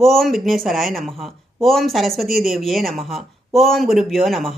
ఓం విఘ్నేశ్వరాయ నమ. ఓం సరస్వతీదేవియే నమ. ఓం గురుభ్యో నమ.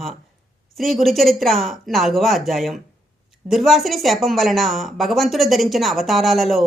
శ్రీ గురుచరిత్ర నాలుగవ అధ్యాయం. దుర్వాసిని శాపం వలన భగవంతుడు ధరించిన అవతారాలలో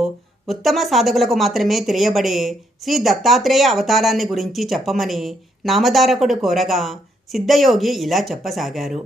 ఉత్తమ సాధకులకు మాత్రమే తెలియబడే శ్రీ దత్తాత్రేయ అవతారాన్ని గురించి చెప్పమని నామధారకుడు కోరగా సిద్ధయోగి ఇలా చెప్పసాగారు.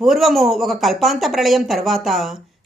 పూర్వము ఒక కల్పాంత ప్రళయం తర్వాత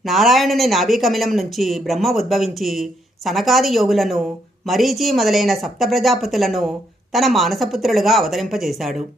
నారాయణుని నాభికమిలం నుంచి బ్రహ్మ ఉద్భవించి సనకాది యోగులను మరీచి మొదలైన సప్త ప్రజాపతులను తన మానసపుత్రులుగా అవతరింపజేశాడు.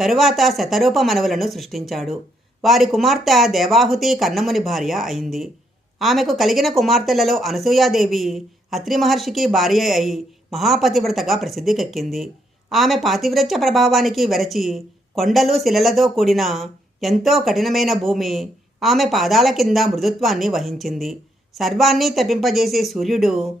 తరువాత శతరూప మనవులను సృష్టించాడు. వారి కుమార్తె దేవాహుతి కన్నముని భార్య అయింది. ఆమెకు కలిగిన కుమార్తెలలో అనసూయాదేవి అత్రి మహర్షికి భార్య అయి మహాపతివ్రతగా ప్రసిద్ధికెక్కింది. ఆమె పాతివ్రత్య ప్రభావానికి వెరచి కొండలు శిలలతో కూడిన ఎంతో కఠినమైన భూమి ఆమె పాదాల కింద మృదుత్వాన్ని వహించింది. సర్వాన్ని తప్పింపజేసే సూర్యుడు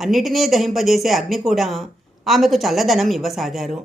అన్నిటినీ దహింపజేసే అగ్ని కూడా ఆమెకు చల్లదనం ఇవ్వసాగారు.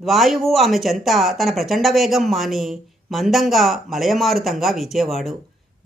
వాయువు ఆమె చెంత తన ప్రచండ వేగం మాని మందంగా మలయమారుతంగా వీచేవాడు.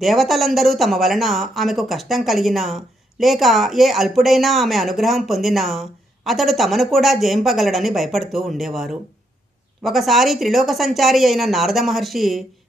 దేవతలందరూ తమ వలన ఆమెకు కష్టం కలిగినా లేక ఏ అల్పుడైనా ఆమె అనుగ్రహం పొందినా అతడు తమను కూడా జయింపగలడని భయపడుతూ ఉండేవారు. ఒకసారి త్రిలోక సంచారి అయిన నారద మహర్షి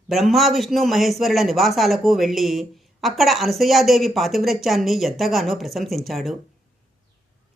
బ్రహ్మ విష్ణు మహేశ్వరుల నివాసాలకు వెళ్ళి అక్కడ అనసూయాదేవి పాతివ్రత్యాన్ని ఎంతగానో ప్రశంసించాడు.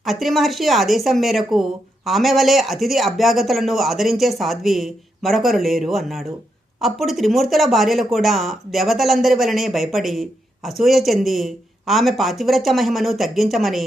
అత్రి మహర్షి ఆదేశం మేరకు ఆమె వలె అతిథి అభ్యాగతులను ఆదరించే సాధ్వి మరొకరు లేరు అన్నాడు. అప్పుడు త్రిమూర్తుల భార్యలు కూడా దేవతలందరి వలనే భయపడి అసూయ చెంది ఆమె పాతివ్రత్య మహిమను తగ్గించమని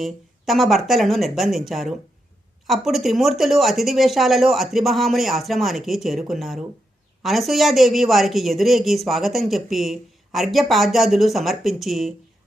తమ భర్తలను నిర్బంధించారు. అప్పుడు త్రిమూర్తులు అతిథి వేషాలలో అత్రిమహాముని ఆశ్రమానికి చేరుకున్నారు. అనసూయాదేవి వారికి ఎదురేగి స్వాగతం చెప్పి అర్ఘ్యపాద్యాదులు సమర్పించి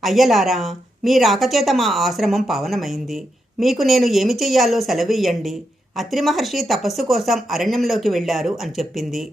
అయ్యలారా మీ రాకచేత మా ఆశ్రమం పావనమైంది. మీకు నేను ఏమి చెయ్యాలో సెలవియ్యండి అత్రి మహర్షి తపస్సు కోసం అరణ్యంలోకి వెళ్ళారు అని చెప్పింది.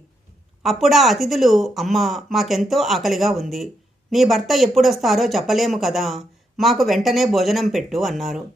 అప్పుడు ఆ అతిథులు అమ్మ మాకెంతో ఆకలిగా ఉంది. నీ భర్త ఎప్పుడొస్తారో చెప్పలేము కదా మాకు వెంటనే భోజనం పెట్టు అన్నారు.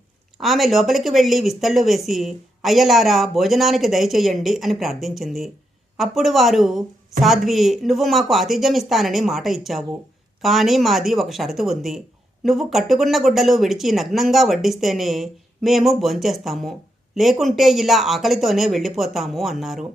ఆమె లోపలికి వెళ్ళి విస్తళ్ళు వేసి అయ్యలారా భోజనానికి దయచేయండి అని ప్రార్థించింది. అప్పుడు వారు సాధ్వి నువ్వు మాకు ఆతిథ్యం ఇస్తానని మాట ఇచ్చావు. కానీ మాది ఒక షరతు ఉంది. నువ్వు కట్టుకున్న గుడ్డలు విడిచి నగ్నంగా వడ్డిస్తేనే మేము భోంచేస్తాము. లేకుంటే ఇలా ఆకలితోనే వెళ్ళిపోతాము అన్నారు.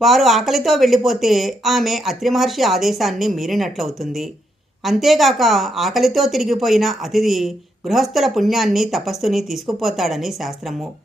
వారు ఆకలితో వెళ్ళిపోతే ఆమె అత్రి మహర్షి ఆదేశాన్ని మీరినట్లవుతుంది. అంతేగాక ఆకలితో తిరిగిపోయిన అతిథి గృహస్థుల పుణ్యాన్ని తపస్సుని తీసుకుపోతాడని శాస్త్రము.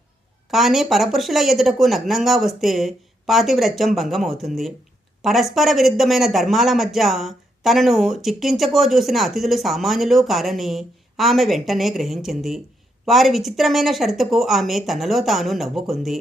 కానీ పరపురుషుల ఎదుటకు నగ్నంగా వస్తే పాతివ్రత్యం భంగమవుతుంది. పరస్పర విరుద్ధమైన ధర్మాల మధ్య తనను చిక్కించకో చూసిన అతిథులు సామాన్యులు కారని ఆమె వెంటనే గ్రహించింది. వారి విచిత్రమైన షరతుకు ఆమె తనలో తాను నవ్వుకుంది.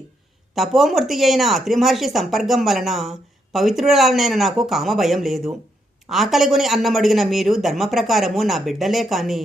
తపోమూర్తి అయిన అత్రిమహర్షి సంపర్కం వలన పవిత్రురాలనైన నాకు కామభయం లేదు. ఆకలిగుని అన్నమడిగిన మీరు ధర్మ ప్రకారము నా బిడ్డలే కాని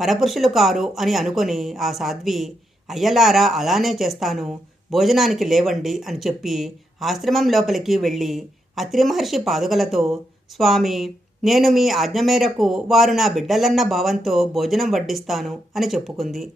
పరపురుషులు కారు అని అనుకొని ఆ సాధ్వి అయ్యలారా అలానే చేస్తాను భోజనానికి లేవండి అని చెప్పి ఆశ్రమం లోపలికి వెళ్ళి అత్రిమహర్షి పాదుకలతో స్వామి నేను మీ ఆజ్ఞ మేరకు వారు నా బిడ్డలన్న భావంతో భోజనం వడ్డిస్తాను అని చెప్పుకుంది.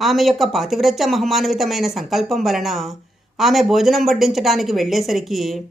ఆమె యొక్క పాతివ్రత్య మహమాన్వితమైన సంకల్పం వలన ఆమె భోజనం వడ్డించడానికి వెళ్ళేసరికి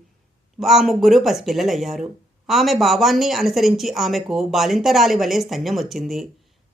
ఆ ముగ్గురు పసిపిల్లలయ్యారు. ఆమె భావాన్ని అనుసరించి ఆమెకు బాలింతరాలి వలె స్తన్యం వచ్చింది.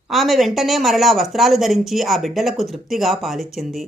ఆమె వెంటనే మరలా వస్త్రాలు ధరించి ఆ బిడ్డలకు తృప్తిగా పాలిచ్చింది.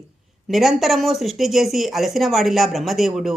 నిరంతరము సృష్టి చేసి అలసినవాడిలా బ్రహ్మదేవుడు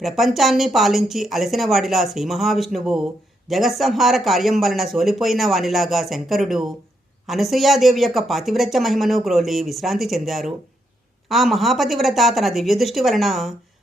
ప్రపంచాన్ని పాలించి అలసినవాడిలా శ్రీ మహావిష్ణువు జగత్సంహార కార్యం వలన సోలిపోయిన వానిలాగా శంకరుడు అనసూయాదేవి యొక్క పాతివ్రత్య మహిమను క్రోలి విశ్రాంతి చెందారు. ఆ మహాపతివ్రత తన దివ్యదృష్టి వలన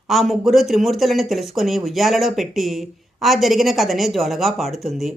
ఆ ముగ్గురు త్రిమూర్తులను తెలుసుకొని ఉయ్యాలలో పెట్టి ఆ జరిగిన కథనే జోలగా పాడుతుంది.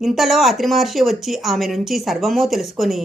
ఇంతలో అత్రిమహర్షి వచ్చి ఆమె నుంచి సర్వమూ తెలుసుకొని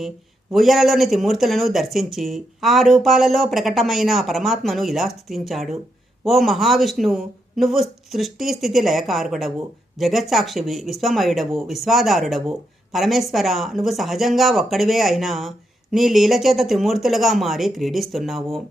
ఉయ్యాలలోని త్రిమూర్తులను దర్శించి ఆ రూపాలలో ప్రకటమైన పరమాత్మను ఇలా స్థుతించాడు ఓ మహావిష్ణు నువ్వు సృష్టి స్థితి లయకారుడవు జగత్సాక్షివి విశ్వమయుడవు విశ్వాధారుడవు పరమేశ్వర నువ్వు సహజంగా ఒక్కడివే అయినా నీ లీలచేత త్రిమూర్తులుగా మారి క్రీడిస్తున్నావు.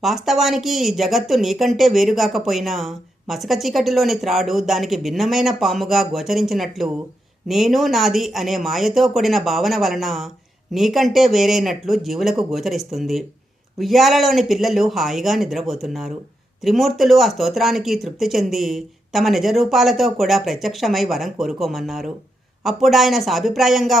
వాస్తవానికి ఈ జగత్తు నీకంటే వేరుగాకపోయినా మసక చీకటిలోని త్రాడు దానికి భిన్నమైన పాముగా గోచరించినట్లు నేను నాది అనే మాయతో కూడిన భావన వలన నీకంటే వేరైనట్లు జీవులకు గోచరిస్తుంది. ఉయ్యాలలోని పిల్లలు హాయిగా నిద్రపోతున్నారు. త్రిమూర్తులు ఆ స్తోత్రానికి తృప్తి చెంది తమ నిజరూపాలతో కూడా ప్రత్యక్షమై వరం కోరుకోమన్నారు. అప్పుడు ఆయన సాభిప్రాయంగా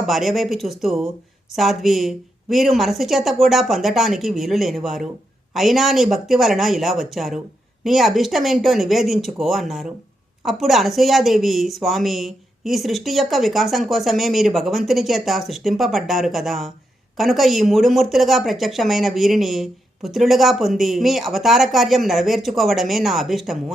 భార్య వైపు చూస్తూ సాధ్వి వీరు మనసు చేత కూడా పొందటానికి వీలు లేనివారు. అయినా నీ భక్తి వలన ఇలా వచ్చారు. నీ అభిష్టమేంటో నివేదించుకో అన్నారు. అప్పుడు అనసూయాదేవి స్వామి ఈ సృష్టి యొక్క వికాసం కోసమే మీరు భగవంతుని చేత సృష్టింపబడ్డారు కదా. కనుక ఈ మూడు మూర్తులుగా ప్రత్యక్షమైన వీరిని పుత్రులుగా పొంది మీ అవతార కార్యం నెరవేర్చుకోవడమే నా అభిష్టము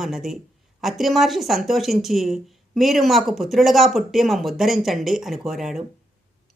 అన్నది. అత్రిమహర్షి సంతోషించి మీరు మాకు పుత్రులుగా పుట్టి మమ్మ ఉద్ధరించండి అని కోరాడు.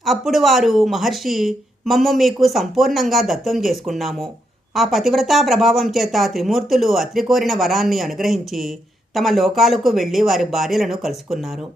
అప్పుడు వారు మహర్షి మమ్మ మీకు సంపూర్ణంగా దత్తం చేసుకున్నాము. ఆ పతివ్రతా ప్రభావం చేత త్రిమూర్తులు అత్రి కోరిన వరాన్ని అనుగ్రహించి తమ లోకాలకు వెళ్ళి వారి భార్యలను కలుసుకున్నారు.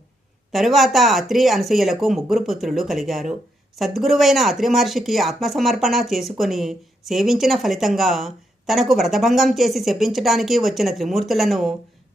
తరువాత అత్రి అనసూయలకు ముగ్గురు పుత్రులు కలిగారు. సద్గురువైన అత్రి మహర్షికి ఆత్మసమర్పణ చేసుకొని సేవించిన ఫలితంగా తనకు వ్రతభంగం చేసి శపించటానికి వచ్చిన త్రిమూర్తులను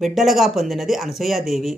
బిడ్డలుగా పొందినది అనసూయాదేవి.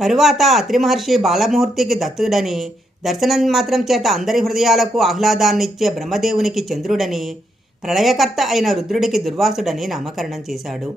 తరువాత అత్రి మహర్షి బాలమూర్తికి దత్తుడని దర్శనం మాత్రం చేత అందరి హృదయాలకు ఆహ్లాదాన్నిచ్చే బ్రహ్మదేవునికి చంద్రుడని ప్రళయకర్త అయిన రుద్రుడికి దుర్వాసుడని నామకరణం చేశాడు.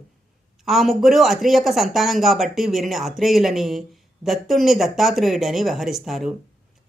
ఆ ముగ్గురు అత్రి యొక్క సంతానం కాబట్టి వీరిని ఆత్రేయులని దత్తుణ్ణి దత్తాత్రేయుడని వ్యవహరిస్తారు.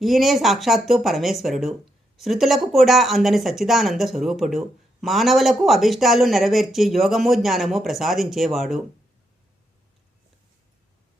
ఈయనే సాక్షాత్తు పరమేశ్వరుడు. శృతులకు కూడా అందని సచ్చిదానంద స్వరూపుడు. మానవులకు అభిష్టాలు నెరవేర్చి యోగము జ్ఞానము ప్రసాదించేవాడు.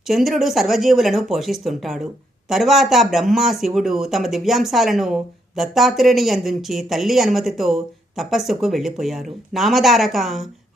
చంద్రుడు సర్వజీవులను పోషిస్తుంటాడు. తరువాత బ్రహ్మ శివుడు తమ దివ్యాంశాలను దత్తాత్రేయుని అందుంచి తల్లి అనుమతితో తపస్సుకు వెళ్ళిపోయారు. నామధారక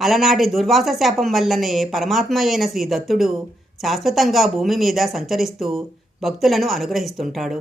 అలనాటి దుర్వాస శాపం వల్లనే పరమాత్మ అయిన శ్రీ దత్తుడు శాశ్వతంగా భూమి మీద సంచరిస్తూ భక్తులను అనుగ్రహిస్తుంటాడు.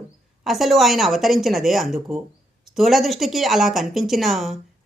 అసలు ఆయన అవతరించినదే అందుకు. స్థూల దృష్టికి అలా కనిపించిన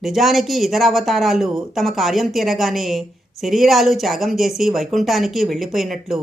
నిజానికి ఇతర అవతారాలు తమ కార్యం తీరగానే శరీరాలు త్యాగం చేసి వైకుంఠానికి వెళ్ళిపోయినట్లు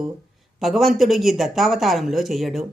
భగవంతుడు ఈ దత్తావతారంలో చేయడు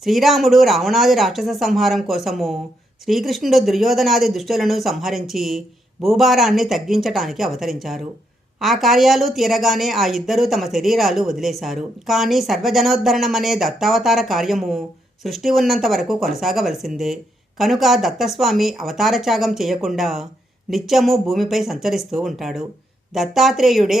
శ్రీరాముడు రావణాది రాక్షస సంహారం కోసము శ్రీకృష్ణుడు దుర్యోధనాది దుష్టులను సంహరించి భూభారాన్ని తగ్గించటానికి అవతరించారు. ఆ కార్యాలు తీరగానే ఆ ఇద్దరూ తమ శరీరాలు వదిలేశారు. కానీ సర్వజనోద్ధరణం అనే దత్తావతార కార్యము సృష్టి ఉన్నంత వరకు కొనసాగవలసిందే. కనుక దత్తస్వామి అవతార త్యాగం చేయకుండా నిత్యము భూమిపై సంచరిస్తూ ఉంటాడు. దత్తాత్రేయుడే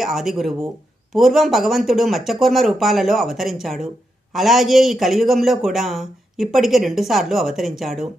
ఆది గురువు. పూర్వం భగవంతుడు మత్స్యకూర్మ రూపాలలో అవతరించాడు. అలాగే ఈ కలియుగంలో కూడా ఇప్పటికి రెండుసార్లు అవతరించాడు.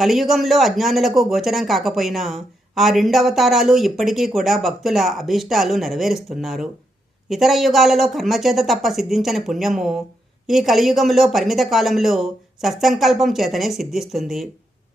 కలియుగంలో అజ్ఞానులకు గోచరం కాకపోయినా ఆ రెండు అవతారాలు ఇప్పటికీ కూడా భక్తుల అభీష్టాలు నెరవేరుస్తున్నారు. ఇతర యుగాలలో కర్మచేత తప్ప సిద్ధించని పుణ్యము ఈ కలియుగంలో పరిమిత కాలంలో సత్సంకల్పం చేతనే సిద్ధిస్తుంది.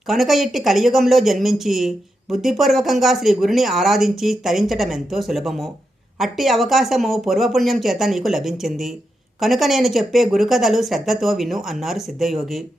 కనుక ఇట్టి కలియుగంలో జన్మించి బుద్ధిపూర్వకంగా శ్రీ గురుని ఆరాధించి తరించటం ఎంతో సులభము. అట్టి అవకాశము పూర్వపుణ్యం చేత నీకు లభించింది. కనుక నేను చెప్పే గురుకథలు శ్రద్ధతో విను అన్నారు సిద్ధయోగి.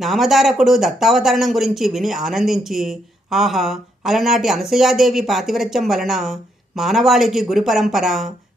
నామధారకుడు దత్తావతరణం గురించి విని ఆనందించి ఆహా అలనాటి అనసూయాదేవి పాతివ్రత్యం వలన మానవాళికి గురు పరంపర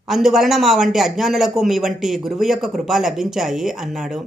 అందువలన మా వంటి అజ్ఞానులకు మీ వంటి గురువు యొక్క కృప లభించాయి అన్నాడు.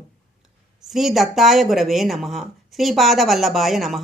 శ్రీ దత్తాయ గురవే నమ శ్రీపాద వల్లభాయ నమ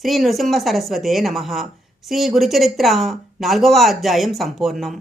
శ్రీ నృసింహ సరస్వతే నమ శ్రీ గురుచరిత్ర నాలుగవ అధ్యాయం సంపూర్ణం.